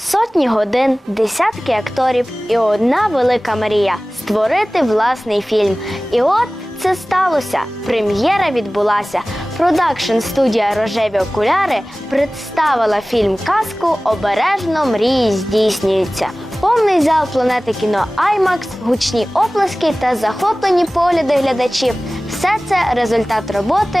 Сотні годин, десятки акторів і одна велика мрія створити власний фільм. І от це сталося. Прем'єра відбулася. Продакшн студія Рожеві окуляри представила фільм казку Обережно мрії здійснюються. Повний зал планети кіно IMAX, гучні оплески та захоплені погляди глядачів. Все це результат роботи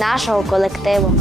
нашого колективу.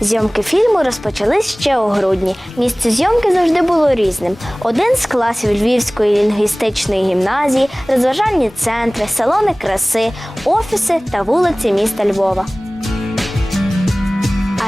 Зйомки фільму розпочались ще у грудні. Місце зйомки завжди було різним. Один з класів Львівської лінгвістичної гімназії, розважальні центри, салони краси, офіси та вулиці міста Львова.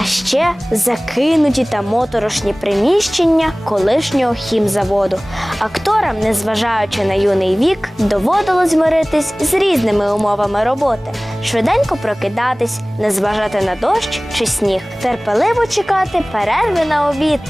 А ще закинуті та моторошні приміщення колишнього хімзаводу. Акторам, незважаючи на юний вік, доводилось миритись з різними умовами роботи, швиденько прокидатись, не зважати на дощ чи сніг, терпеливо чекати перерви на обід.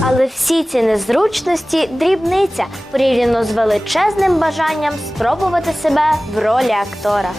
Але всі ці незручності дрібниця порівняно з величезним бажанням спробувати себе в ролі актора.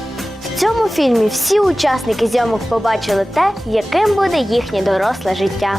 Цьому фільмі всі учасники зйомок побачили те, яким буде їхнє доросле життя.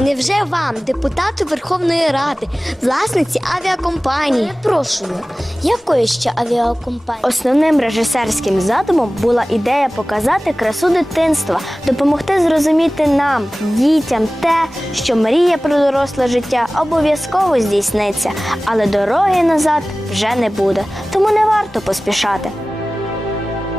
Невже вам, депутату Верховної Ради, власниці авіакомпанії? Перепрошую, якої ще авіакомпанії? Основним режисерським задумом була ідея показати красу дитинства, допомогти зрозуміти нам, дітям, те, що мрія про доросле життя обов'язково здійсниться, але дороги назад вже не буде, тому не варто поспішати.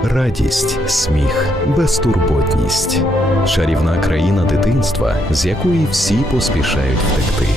Радість, сміх, безтурботність. Чарівна країна дитинства, з якої всі поспішають втекти.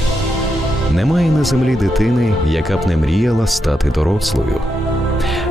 Немає на землі дитини, яка б не мріяла стати дорослою.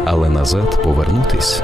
Але назад повернутись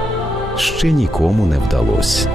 ще нікому не вдалося.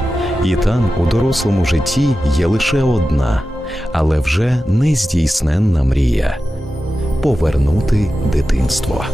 І там, у дорослому житті, є лише одна, але вже нездійсненна мрія повернути дитинство.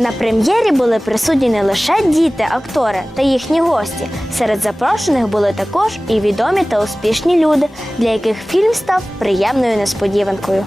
На прем'єрі були присутні не лише діти, актори та їхні гості. Серед запрошених були також і відомі та успішні люди, для яких фільм став приємною несподіванкою.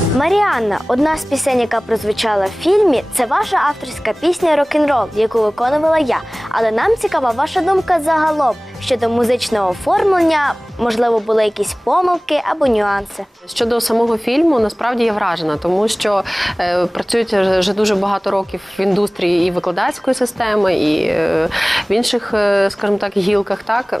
Маріанна, одна з пісень, яка прозвучала в фільмі, це ваша авторська пісня Рок-н-рол, яку виконувала я. Але нам цікава ваша думка загалом щодо музичного оформлення, можливо, були якісь помилки або нюанси. Щодо самого фільму, насправді я вражена, тому що е, працюють вже дуже багато років в індустрії і викладацької системи, і е, в інших, е, скажімо так, гілках. Так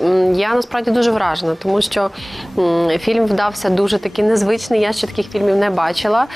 я насправді дуже вражена, тому що м, фільм вдався дуже такий незвичний. Я ще таких фільмів не бачила.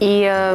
І е,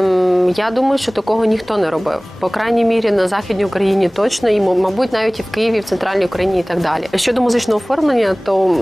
я думаю, що такого ніхто не робив. По крайній мірі на західній Україні точно, і мабуть, навіть і в Києві, в центральній Україні і так далі. Щодо музичного оформлення, то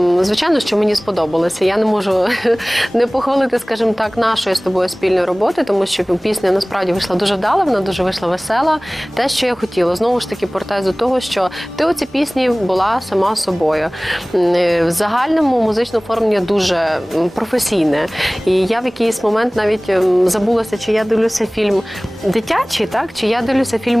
звичайно, що мені сподобалося. Я не можу не похвалити, скажімо так, нашої з тобою спільної роботи, тому що пісня насправді вийшла дуже вдала, вона дуже вийшла весела. Те, що я хотіла, знову ж таки, портай до того, що ти у цій пісні була сама собою. Е, В загальному музичне оформлення дуже професійне. І я в якийсь момент навіть ем, забулася, чи я дивлюся фільм дитячий, так чи я дивлюся фільм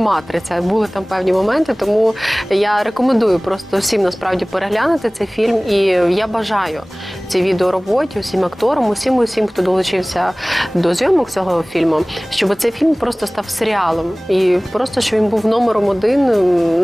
Матриця. Були там певні моменти, тому я рекомендую просто всім насправді переглянути цей фільм. І я бажаю цій відеороботі, усім акторам, усім, усім, хто долучився до зйомок цього фільму, щоб цей фільм просто став серіалом і просто щоб він був номером один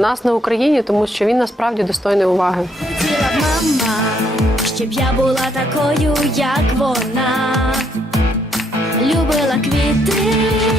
нас на Україні, тому що він насправді достойний уваги. Мама, щоб я була такою, як вона. Любила квіти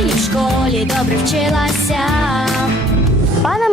і в школі добре вчилася.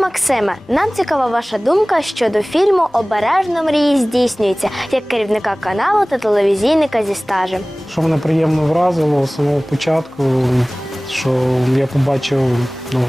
Максиме, нам цікава ваша думка щодо фільму Обережно мрії здійснюється як керівника каналу та телевізійника зі стажем. Що мене приємно вразило з самого початку, що я побачив ну,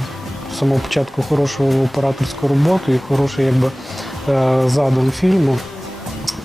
з самого початку хорошу операторську роботу і хороший якби, е, задум фільму.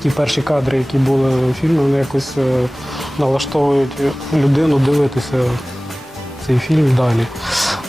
Ті перші кадри, які були в фільмі, вони якось е, налаштовують людину дивитися цей фільм далі.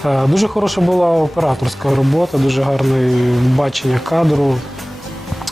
Е, Дуже хороша була операторська робота, дуже гарне бачення кадру,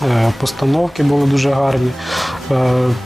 Е, Постановки були дуже гарні. Е,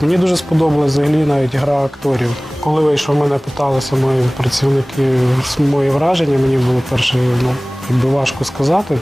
Мені дуже сподобалась взагалі навіть гра акторів. Коли вийшов, мене питалися мої працівники мої враження. Мені було перше ну, якби важко сказати.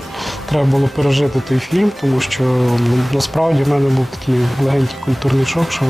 Треба було пережити той фільм, тому що ну, насправді в мене був такий легенький культурний шок, що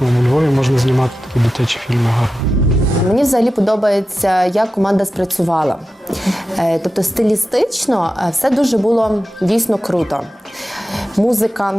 у Львові можна знімати такі дитячі фільми гарно. Мені взагалі подобається, як команда спрацювала. Е, Тобто стилістично е, все дуже було дійсно круто. Музика,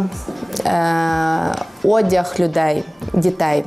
е, одяг людей, дітей.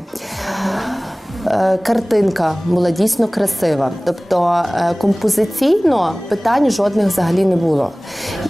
Е, Картинка була дійсно красива, тобто е, композиційно питань жодних взагалі не було.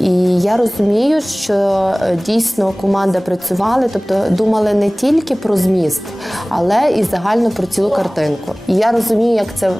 І я розумію, що е, дійсно команда працювала, тобто думали не тільки про зміст, але і загально про цілу картинку. І я розумію, як це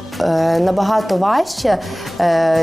набагато важче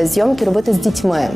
зйомки робити з дітьми.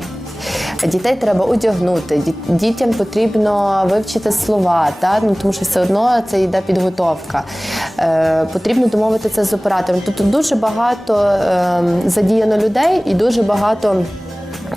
Дітей треба одягнути, дітям потрібно вивчити слова, та? Ну, тому що все одно це йде підготовка. Е, потрібно домовитися з оператором. Тобто дуже багато е, задіяно людей і дуже багато.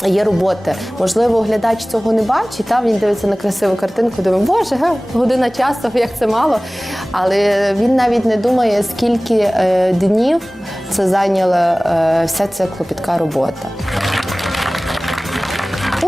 Є роботи. Можливо, глядач цього не бачить, та він дивиться на красиву картинку, думає, боже, га, година часу, як це мало. Але він навіть не думає, скільки е, днів це зайняла е, вся ця клопітка робота.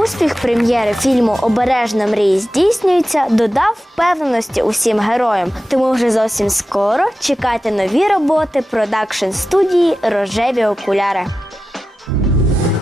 Успіх прем'єри фільму Обережно мрії здійснюється додав впевненості усім героям. Тому вже зовсім скоро чекайте нові роботи продакшн студії Рожеві окуляри.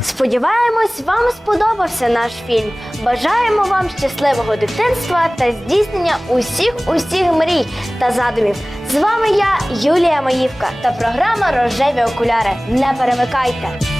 Сподіваємось, вам сподобався наш фільм. Бажаємо вам щасливого дитинства та здійснення усіх усіх мрій та задумів. З вами я, Юлія Маївка, та програма Рожеві окуляри. Не перемикайте!